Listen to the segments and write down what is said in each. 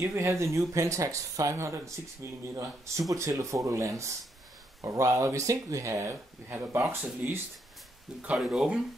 Here we have the new Pentax 506mm super telephoto lens. Or rather, we think we have. We have a box at least. We'll cut it open.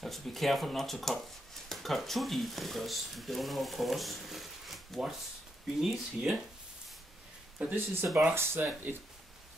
Have to be careful not to cut cut too deep because we don't know, of course, what's beneath here. But this is the box that it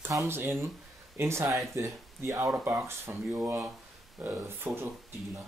comes in inside the, the outer box from your uh, photo dealer.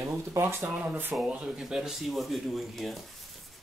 I move the box down on the floor so we can better see what we're doing here.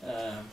Um,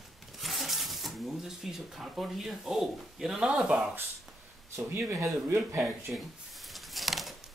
remove this piece of cardboard here. Oh, yet another box. So here we have the real packaging.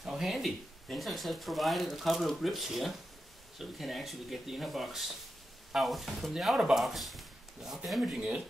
How handy. Pentax has provided a couple of grips here so we can actually get the inner box out from the outer box without damaging it.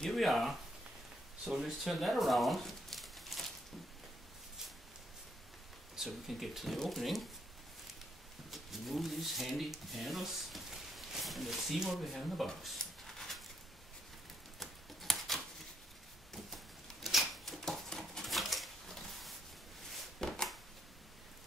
Here we are. So let's turn that around so we can get to the opening. Remove these handy handles and let's see what we have in the box.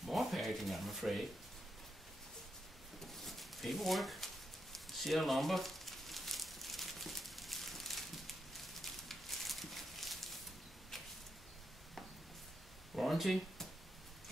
More packaging I'm afraid. Paperwork, serial number, warranty,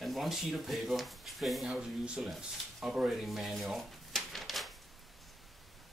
and one sheet of paper explaining how to use the lens. Operating manual.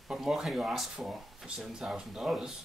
What more can you ask for for $7,000?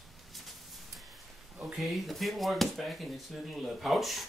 Okay, the paperwork is back in its little uh, pouch.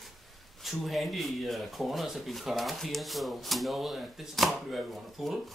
Two handy uh, corners have been cut out here, so we know that this is probably where we want to pull,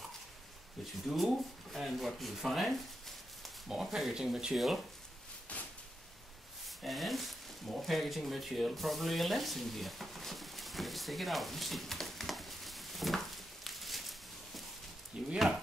which we do. And what do we find? More packaging material. And more packaging material, probably a lens in here. Let's take it out and see. Here we are.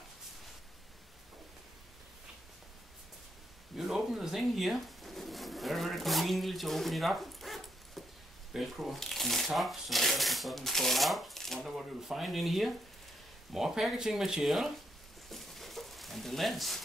We'll open the thing here. Very, very conveniently to open it up. Velcro on the top so it doesn't suddenly fall out. Wonder what you'll find in here. More packaging material. And the lens.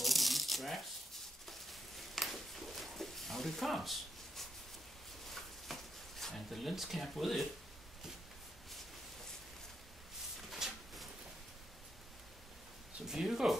Open these straps. Out it comes and the lens cap with it. So here you go.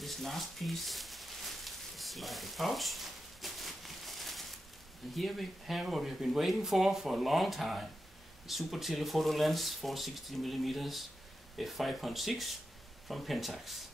This last piece is like a pouch. And here we have what we've been waiting for for a long time. The Super Telephoto Lens 460mm f5.6 from Pentax.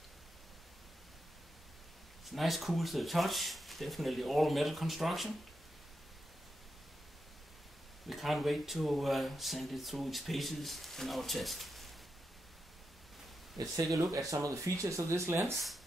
It's nice, cool to the touch, definitely all metal construction. We can't wait to uh, send it through its paces in our test. Let's take a look at some of the features of this lens.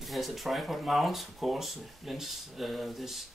It has a tripod mount, of course, lens uh, this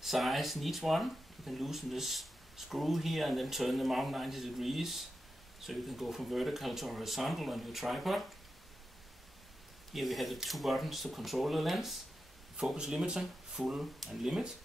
size needs one. You can loosen this screw here and then turn the mount 90 degrees so you can go from vertical to horizontal on your tripod. Here we have the two buttons to control the lens, focus limiter, full and limit,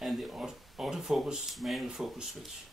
and the autofocus manual focus switch.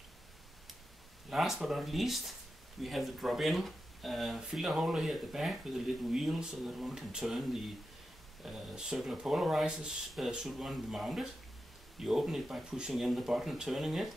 Last but not least, we have the drop-in uh, filter holder here at the back with a little wheel so that one can turn the uh, circular polarizers uh, should one be mounted. You open it by pushing in the button, turning it,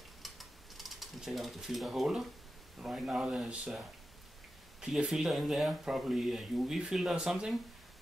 and take out the filter holder. Right now there's a clear filter in there, probably a UV filter or something,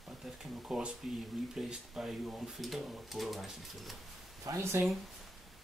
but that can of course be replaced by your own filter or polarizing filter. Final thing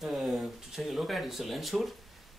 to take a look at is a lens hood.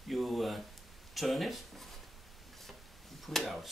You uh, turn it and pull it out.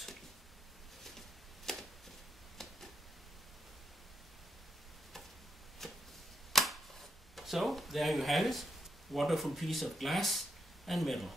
So there you have it, wonderful piece of glass and metal.